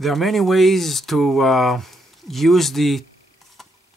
There are many ways to uh, use the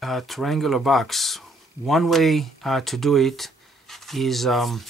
uh, triangular box. One way uh, to do it is um,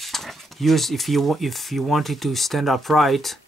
use if you if you want it to stand upright.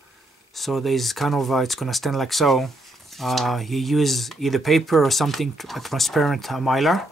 So there's kind of uh, it's gonna stand like so. Uh, you use either paper or something a transparent uh, mylar.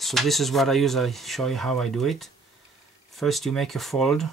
So this is what I use. I show you how I do it. First, you make a fold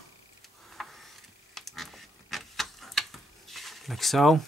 like so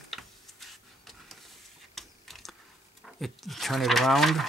it turn it around.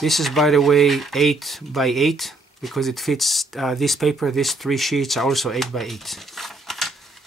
This is by the way 8 by 8 because it fits uh, this paper these three sheets are also 8 by 8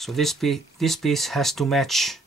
so this piece this piece has to match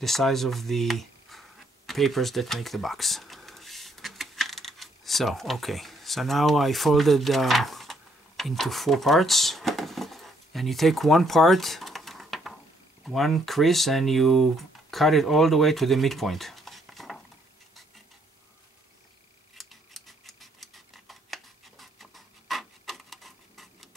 the size of the papers that make the box. So okay. So now I folded uh, into four parts. And you take one part one crease and you cut it all the way to the midpoint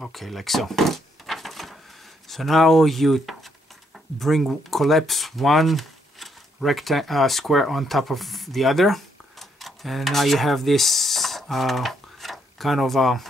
okay like so. So now you bring collapse one rectangle uh, square on top of the other. And now you have this uh, kind of a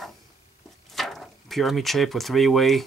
pyramid shape or three-way.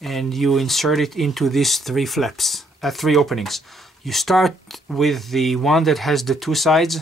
And you insert it into these three flaps uh, three openings. You start with the one that has the two sides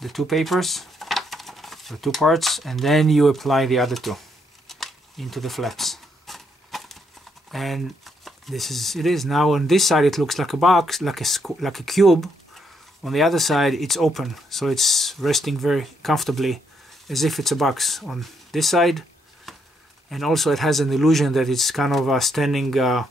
the two papers the two parts and then you apply the other two into the flaps. And this is it is. Now on this side it looks like a box like a like a cube. On the other side it's open. So it's resting very comfortably as if it's a box on this side. And also it has an illusion that it's kind of uh, standing uh,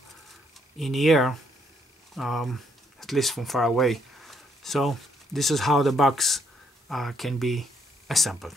in the air um, at least from far away. So this is how the box uh, can be assembled